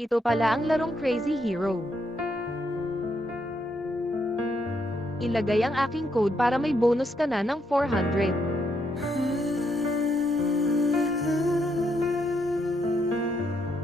Ito pala ang larong Crazy Hero. Ilagay ang aking code para may bonus ka na ng 400.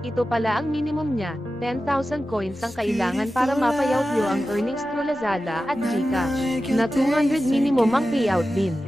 Ito pala ang minimum niya, 10,000 coins ang kailangan para mapayout nyo ang earnings through Lazada at Gcash, na 200 minimum ang payout din.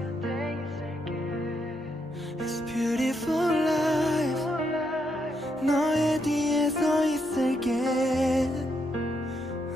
뒤에 서 있을게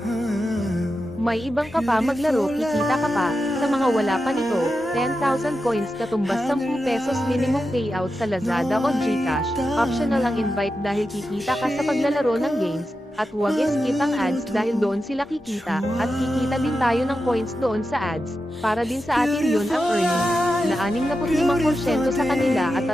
음. May ibang ka pa maglaro kikita ka pa, sa mga wala pa nito, 10,000 coins katumbas 10 pesos minimum payout sa Lazada o Gcash, optional ang invite dahil kikita ka sa paglalaro ng games, at huwag eskitang ads dahil doon sila kikita, at kikita din tayo ng coins doon sa ads, para din sa atin yun ang earnings, na 65% sa kanila at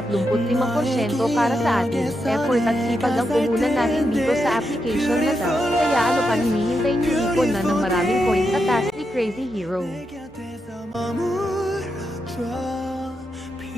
35% para sa atin. Effort at sipag ang puhunan natin dito sa application na to, kaya ano pa hinihintay niyo ipon na ng maraming coins at task ni Crazy Hero.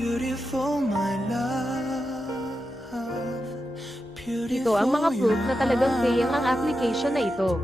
Beautiful my love. Ito ang mga proof na talagang paying ang application na ito.